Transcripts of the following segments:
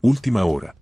Última hora.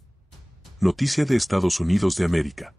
Noticia de Estados Unidos de América.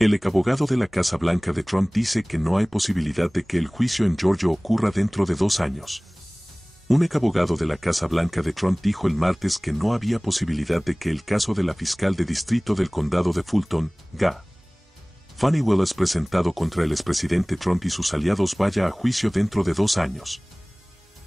El ex abogado de la Casa Blanca de Trump dice que no hay posibilidad de que el juicio en Georgia ocurra dentro de dos años. Un ex abogado de la Casa Blanca de Trump dijo el martes que no había posibilidad de que el caso de la fiscal de distrito del condado de Fulton, Ga. Fanny Willis presentado contra el expresidente Trump y sus aliados vaya a juicio dentro de dos años.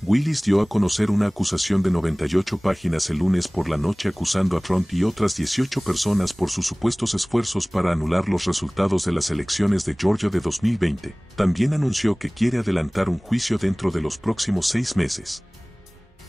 Willis dio a conocer una acusación de 98 páginas el lunes por la noche acusando a Trump y otras 18 personas por sus supuestos esfuerzos para anular los resultados de las elecciones de Georgia de 2020. También anunció que quiere adelantar un juicio dentro de los próximos seis meses.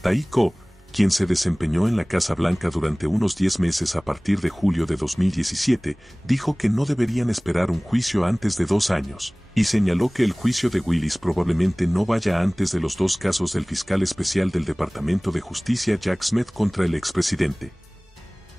Taiko, quien se desempeñó en la Casa Blanca durante unos 10 meses a partir de julio de 2017, dijo que no deberían esperar un juicio antes de dos años, y señaló que el juicio de Willis probablemente no vaya antes de los dos casos del fiscal especial del Departamento de Justicia Jack Smith contra el expresidente.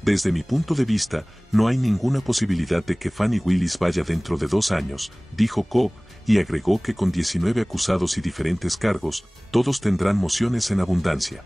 Desde mi punto de vista, no hay ninguna posibilidad de que Fanny Willis vaya dentro de dos años, dijo Cobb, y agregó que con 19 acusados y diferentes cargos, todos tendrán mociones en abundancia.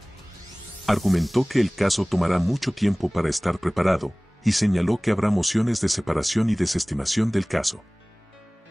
Argumentó que el caso tomará mucho tiempo para estar preparado, y señaló que habrá mociones de separación y desestimación del caso.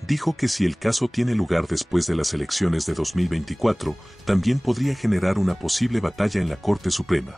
Dijo que si el caso tiene lugar después de las elecciones de 2024, también podría generar una posible batalla en la Corte Suprema.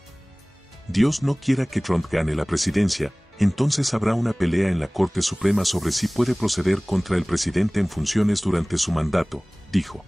Dios no quiera que Trump gane la presidencia, entonces habrá una pelea en la Corte Suprema sobre si puede proceder contra el presidente en funciones durante su mandato, dijo.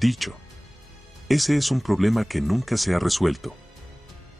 Dicho. Ese es un problema que nunca se ha resuelto.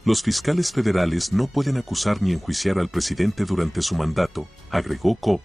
Los fiscales federales no pueden acusar ni enjuiciar al presidente durante su mandato, agregó Cobb.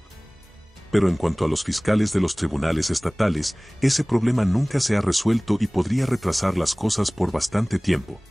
Pero en cuanto a los fiscales de los tribunales estatales, ese problema nunca se ha resuelto y podría retrasar las cosas por bastante tiempo.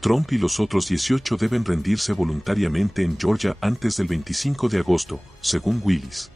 Trump y los otros 18 deben rendirse voluntariamente en Georgia antes del 25 de agosto, según Willis.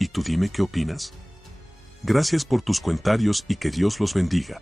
¿Y tú dime qué opinas? Gracias por tus comentarios y que Dios los bendiga.